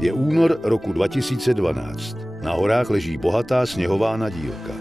Je únor roku 2012. Na horách leží bohatá sněhová nadílka.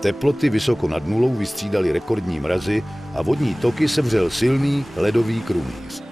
Teploty vysoko nad nulou vystřídaly rekordní mrazy a vodní toky sevřel silný ledový krumíř.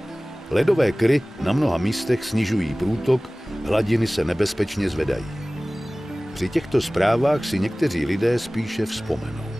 Ledové kry na mnoha místech snižují průtok, hladiny se nebezpečně zvedají. Při těchto zprávách si někteří lidé spíše vzpomenou.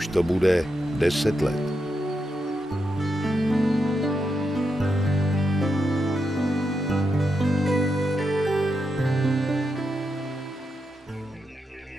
Už to bude deset let.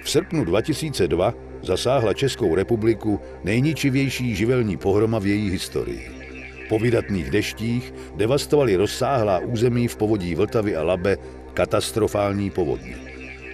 V srpnu 2002 zasáhla Českou republiku nejničivější živelní pohroma v její historii. Po vydatných deštích devastovali rozsáhlá území v povodí Vltavy a Labe katastrofální povodně.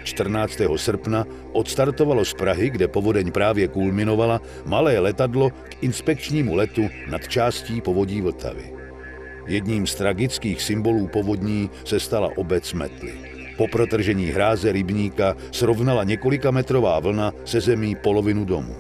14. srpna odstartovalo z Prahy, kde povodeň právě kulminovala, malé letadlo k inspekčnímu letu nad částí povodí Vltavy. Jedním z tragických symbolů povodní se stala obec Metly. Po protržení hráze rybníka srovnala několika metrová vlna se zemí polovinu domů.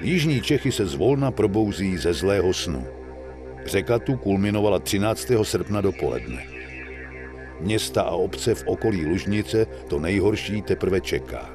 Jižní Čechy se zvolna probouzí ze zlého snu. Řeka tu kulminovala 13. srpna dopoledne. Města a obce v okolí Lužnice to nejhorší teprve čeká.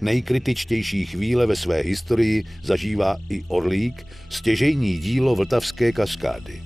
Nejkritičtější chvíle ve své historii zažívá i Orlík, stěžejní dílo Vltavské kaskády.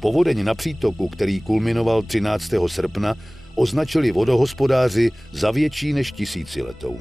Povodeň na přítoku, který kulminoval 13. srpna, označili vodohospodáři za větší než tisíciletou.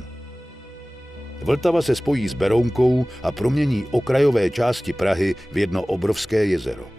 Vltava se spojí s Berounkou a promění okrajové části Prahy v jedno obrovské jezero.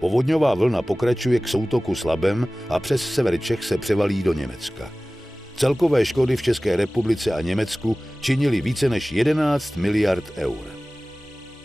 Povodňová vlna pokračuje k soutoku Slabem a přes sever Čech se převalí do Německa. Celkové škody v České republice a Německu činily více než 11 miliard eur.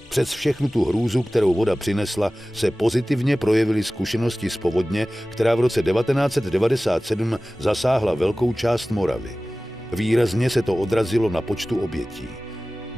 Přes všechnu tu hrůzu, kterou voda přinesla, se pozitivně projevily zkušenosti z povodně, která v roce 1997 zasáhla velkou část Moravy. Výrazně se to odrazilo na počtu obětí.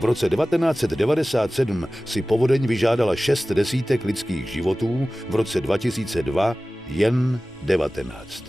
V roce 1997 si povodeň vyžádala šest desítek lidských životů, v roce 2002 jen 19.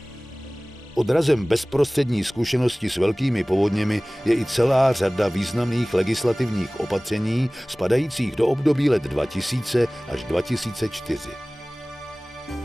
Odrazem bezprostřední zkušenosti s velkými povodněmi je i celá řada významných legislativních opatření spadajících do období let 2000 až 2004.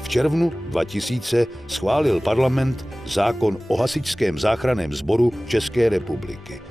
V červnu 2000 schválil parlament zákon o hasičském záchranném sboru České republiky.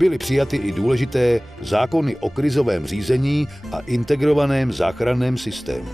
Byly přijaty i důležité zákony o krizovém řízení a integrovaném záchranném systému.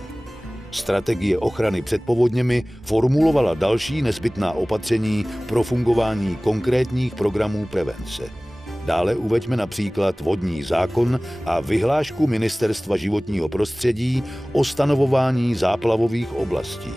Strategie ochrany před povodněmi formulovala další nezbytná opatření pro fungování konkrétních programů prevence. Dále uveďme například vodní zákon a vyhlášku Ministerstva životního prostředí o stanovování záplavových oblastí.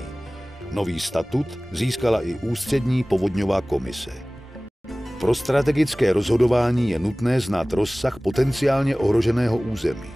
Nový statut získala i Ústřední povodňová komise. Pro strategické rozhodování je nutné znát rozsah potenciálně ohroženého území.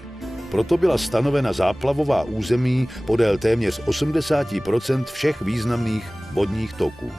Proto byla stanovena záplavová území podél téměř 80% všech významných vodních toků.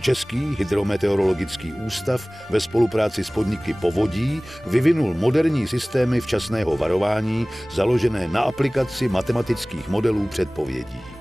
Český hydrometeorologický ústav ve spolupráci s podniky Povodí vyvinul moderní systémy včasného varování založené na aplikaci matematických modelů předpovědí.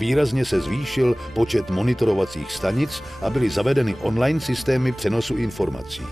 Výrazně se zvýšil počet monitorovacích stanic a byly zavedeny online systémy přenosu informací.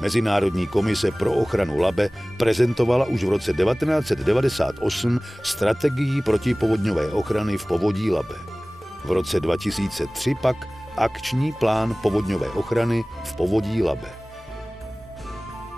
Mezinárodní komise pro ochranu Labe prezentovala už v roce 1998 strategii protipovodňové ochrany v povodí Labe. V roce 2003 pak akční plán povodňové ochrany v povodí Labe.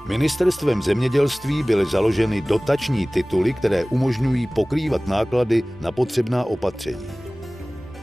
Ministerstvem zemědělství byly založeny dotační tituly, které umožňují pokrývat náklady na potřebná opatření.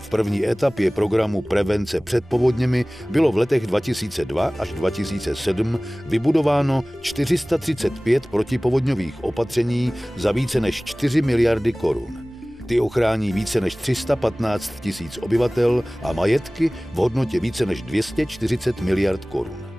V první etapě programu prevence před povodněmi bylo v letech 2002 až 2007 vybudováno 435 protipovodňových opatření za více než 4 miliardy korun. Ty ochrání více než 315 tisíc obyvatel a majetky v hodnotě více než 240 miliard korun.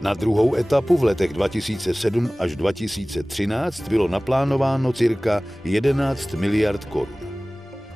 Na druhou etapu v letech 2007 až 2013 bylo naplánováno cirka 11 miliard korun.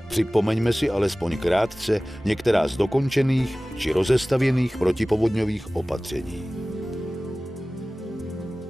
Připomeňme si alespoň krátce některá z dokončených či rozestavěných protipovodňových opatření.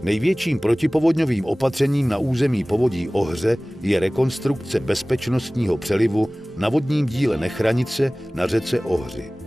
Největším protipovodňovým opatřením na území povodí Ohře je rekonstrukce bezpečnostního přelivu na vodním díle Nechranice na řece Ohři.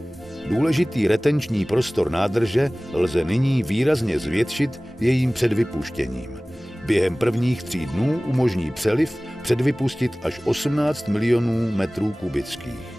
Důležitý retenční prostor nádrže lze nyní výrazně zvětšit jejím předvypuštěním. Během prvních tří dnů umožní přeliv předvypustit až 18 milionů metrů kubických.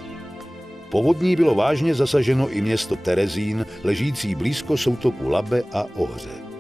Povodní bylo vážně zasaženo i město Terezín, ležící blízko soutoku Labe a Ohře.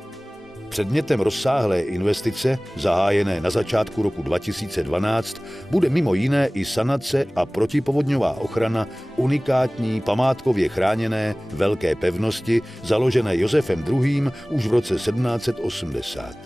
Předmětem rozsáhlé investice, zahájené na začátku roku 2012, bude mimo jiné i sanace a protipovodňová ochrana unikátní památkově chráněné velké pevnosti, založené Josefem II. už v roce 1780.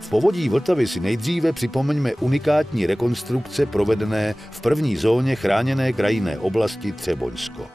V povodí Vltavy si nejdříve připomeňme unikátní rekonstrukce provedené v první zóně chráněné krajinné oblasti Třeboňsko.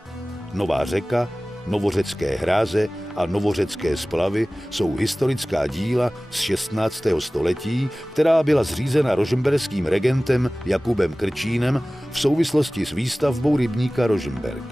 Nová řeka, Novořecké hráze a Novořecké splavy jsou historická díla z 16. století, která byla zřízena rožmberským regentem Jakubem Krčínem v souvislosti s výstavbou rybníka Rožmberg.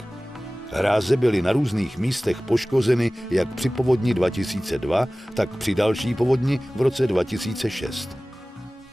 Hráze byly na různých místech poškozeny jak při povodni 2002, tak při další povodni v roce 2006.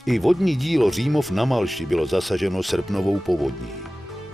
I vodní dílo Římov na Malši bylo zasaženo srpnovou povodní.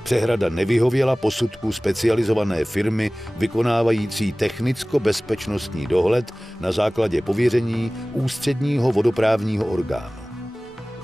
Přehrada nevyhověla posudku specializované firmy vykonávající technicko-bezpečnostní dohled na základě pověření ústředního vodoprávního orgánu.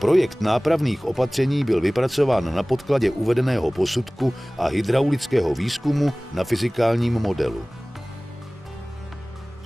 Projekt nápravných opatření byl vypracován na podkladě uvedeného posudku a hydraulického výzkumu na fyzikálním modelu.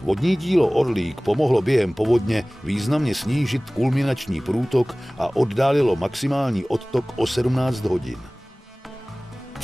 Vodní dílo Orlík pomohlo během povodně významně snížit kulminační průtok a oddálilo maximální odtok o 17 hodin.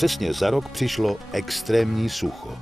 Přesně za rok přišlo extrémní sucho.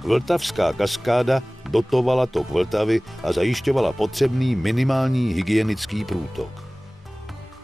Vltavská kaskáda dotovala tok Vltavy a zajišťovala potřebný minimální hygienický průtok.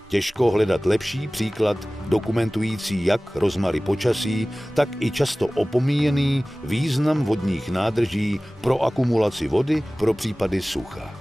Těžko hledat lepší příklad dokumentující jak rozmary počasí, tak i často opomíjený význam vodních nádrží pro akumulaci vody pro případy sucha.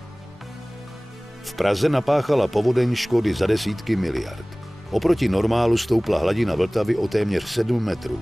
V Praze napáchala povodeň škody za desítky miliard. Oproti normálu stoupla hladina Vltavy o téměř 7 metrů.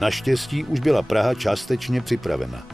Naštěstí už byla Praha částečně připravena.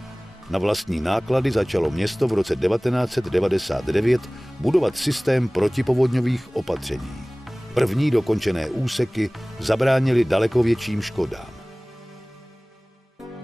Na vlastní náklady začalo město v roce 1999 budovat systém protipovodňových opatření. První dokončené úseky zabránili daleko větším škodám.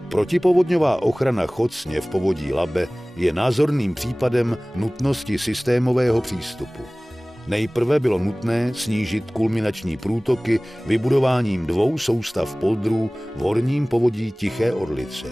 Protipovodňová ochrana Chocně v povodí Labe je názorným případem nutnosti systémového přístupu. Nejprve bylo nutné snížit kulminační průtoky vybudováním dvou soustav poldrů v horním povodí Tiché Orlice.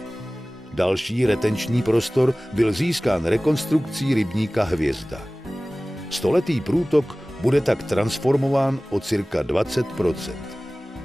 Další retenční prostor byl získán rekonstrukcí rybníka Hvězda. Stoletý průtok bude tak transformován o cirka 20%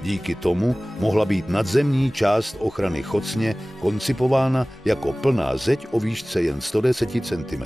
Díky tomu mohla být nadzemní část ochrany Chocně koncipována jako plná zeď o výšce jen 110 cm.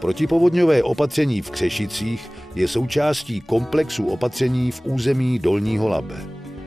Protipovodňové opatření v Křešicích je součástí komplexu opatření v území Dolního Labe.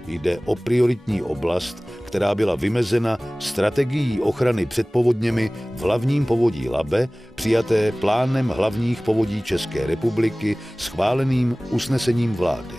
Jde o prioritní oblast, která byla vymezena strategií ochrany před povodněmi v hlavním povodí Labe, přijaté plánem hlavních povodí České republiky, schváleným usnesením vlády.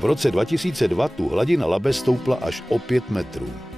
V roce 2002 tu hladina Labe stoupla až o 5 metrů.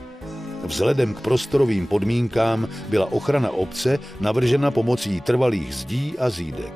Vzhledem k prostorovým podmínkám byla ochrana obce navržena pomocí trvalých zdí a zídek.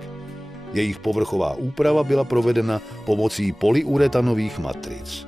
Jejich povrchová úprava byla provedena pomocí polyuretanových matric.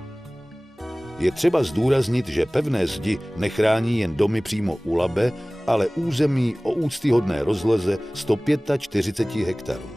Je třeba zdůraznit, že pevné zdi nechrání jen domy přímo u Labe, ale území o úctyhodné rozleze 145 hektarů.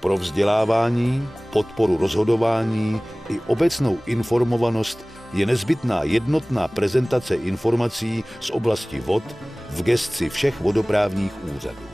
Pro vzdělávání, podporu rozhodování i obecnou informovanost je nezbytná jednotná prezentace informací z oblasti vod v gesci všech vodoprávních úřadů.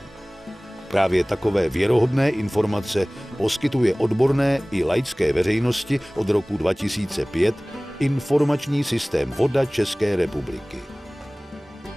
Právě takové věrohodné informace poskytuje odborné i laické veřejnosti od roku 2005 informační systém Voda České republiky.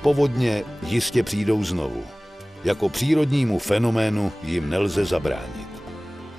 Povodně jistě přijdou znovu. Jako přírodnímu fenoménu jim nelze zabránit.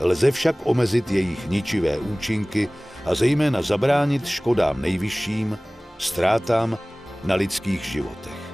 Lze však omezit jejich ničivé účinky a zejména zabránit škodám nejvyšším, ztrátám na lidských životech.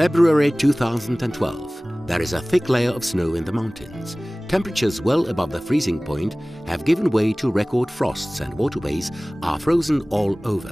February 2012. There is a thick layer of snow in the mountains. Temperatures well above the freezing point have given way to record frosts and waterways are frozen all over.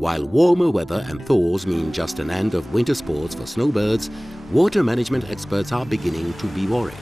While warmer weather and thaws mean just an end of winter sports for snowbirds, water management experts are beginning to be worried.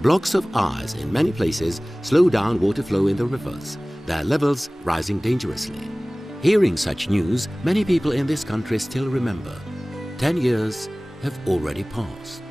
Blocks of ice in many places slow down water flow in the rivers, their levels rising dangerously. Hearing such news, many people in this country still remember. Ten years have already passed.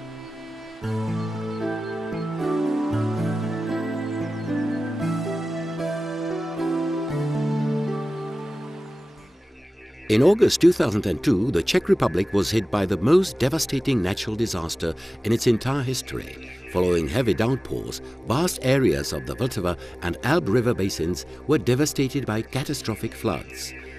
In August 2002, the Czech Republic was hit by the most devastating natural disaster in its entire history. Following heavy downpours, vast areas of the Vltava and Elbe river basins were devastated by catastrophic floods.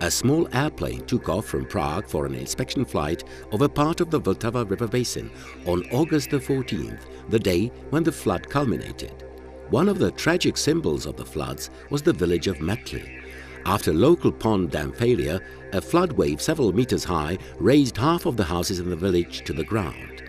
A small airplane took off from Prague for an inspection flight over part of the Vltava river basin on August the 14th, the day when the flood culminated. One of the tragic symbols of the floods was the village of Metli, after local pond dam failure, a flood wave several meters high raised half of the houses in the village to the ground.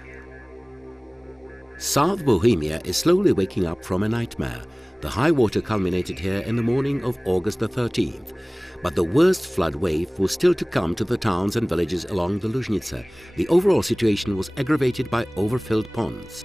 South Bohemia is slowly waking up from a nightmare. The high water culminated here in the morning of August the 13th. But the worst flood wave was still to come to the towns and villages along the Lužnice. The overall situation was aggravated by overfilled ponds.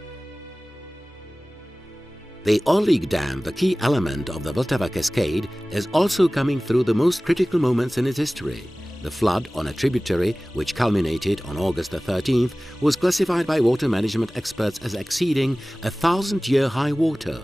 The Orlík Dam, the key element of the Vltava Cascade, is also coming through the most critical moments in its history. The flood on a tributary, which culminated on August the 13th, was classified by water management experts as exceeding a thousand-year high water.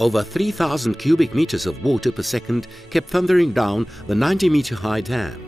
Over 3,000 cubic meters of water per second kept thundering down the 90-meter-high dam.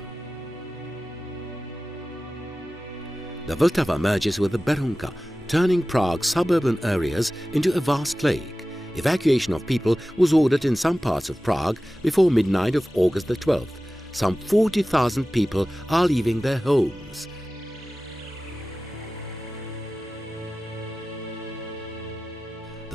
The Vltava merges with the Berounka, turning Prague's suburban areas into a vast lake. Evacuation of people was ordered in some parts of Prague before midnight of August the 12th. Some 40,000 people are leaving their homes.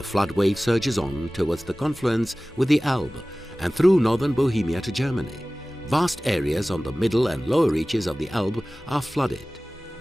Flood wave surges on towards the confluence with the Elbe and through northern Bohemia to Germany. Vast areas on the middle and lower reaches of the Elbe are flooded.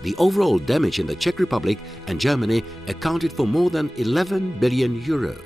The overall damage in the Czech Republic and Germany accounted for more than 11 billion euro.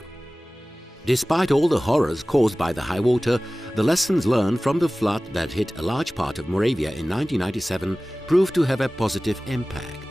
Despite all the horrors caused by the high water, the lessons learned from the flood that hit a large part of Moravia in 1997 proved to have a positive impact.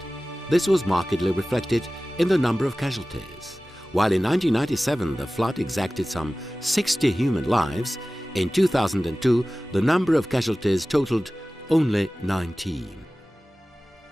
This was markedly reflected in the number of casualties. While in 1997 the flood exacted some 60 human lives, in 2002 the number of casualties totaled only 19.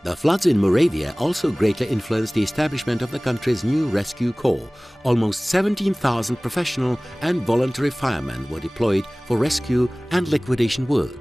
The floods in Moravia also greatly influenced the establishment of the country's new rescue corps. Almost 17,000 professional and voluntary firemen were deployed for rescue and liquidation work.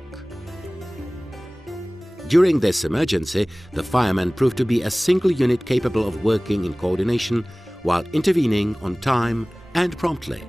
During this emergency, the firemen proved to be a single unit capable of working in coordination while intervening on time and promptly.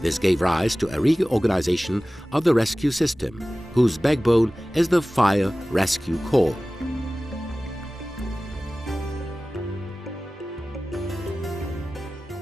This gave rise to a reorganization of the rescue system, whose backbone is the Fire Rescue Corps.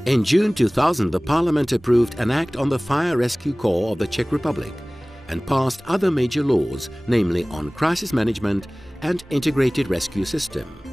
In June 2000, the Parliament approved an act on the Fire Rescue Corps of the Czech Republic and passed other major laws, namely on crisis management and integrated rescue system.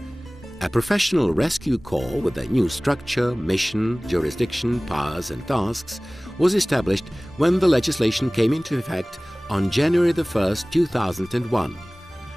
A professional rescue corps with a new structure, mission, jurisdiction, powers and tasks was established when the legislation came into effect on January 1, 2001.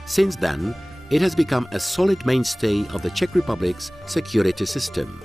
Since then, it has become a solid mainstay of the Czech Republic's security system.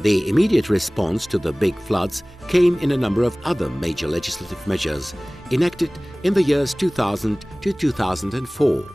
The immediate response to the big floods came in a number of other major legislative measures enacted in the years 2000 to 2004.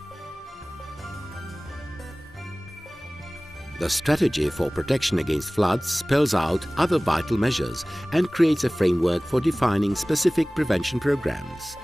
The strategy for protection against floods spells out other vital measures and creates a framework for defining specific prevention programs.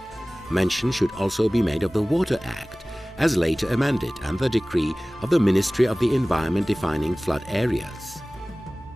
Mention should also be made of the Water Act, as later amended, and the decree of the Ministry of the Environment defining flood areas.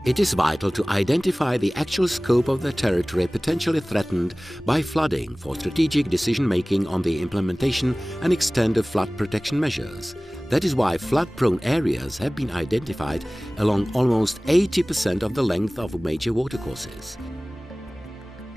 It is vital to identify the actual scope of the territory potentially threatened by flooding for strategic decision-making on the implementation and extent of flood protection measures. That is why flood-prone areas have been identified along almost 80% of the length of major watercourses.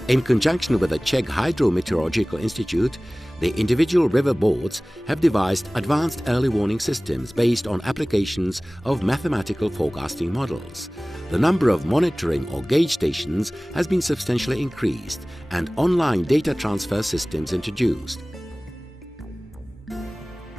In conjunction with the Czech Hydrometeorological Institute, The individual river boards have devised advanced early warning systems based on applications of mathematical forecasting models. The number of monitoring or gauge stations has been substantially increased and online data transfer systems introduced.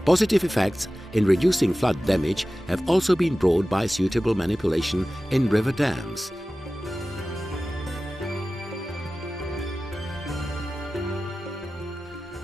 Positive effects in reducing flood damage have also been brought by suitable manipulation in river dams.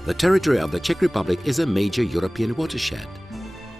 The territory of the Czech Republic is a major European watershed.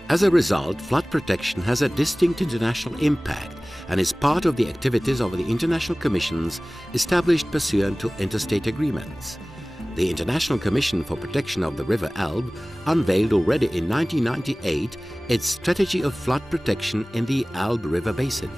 As a result, flood protection has a distinct international impact and is part of the activities of the international commissions established pursuant to interstate agreements. The International Commission for Protection of the River Elbe unveiled already in 1998 its strategy of flood protection in the Elbe River Basin.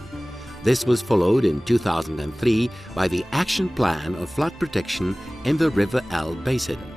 This was followed in 2003 by the Action Plan of Flood Protection in the River Elbe Basin.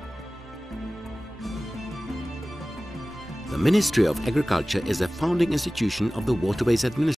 The Ministry of Agriculture is a founding institution of the Waterways Administration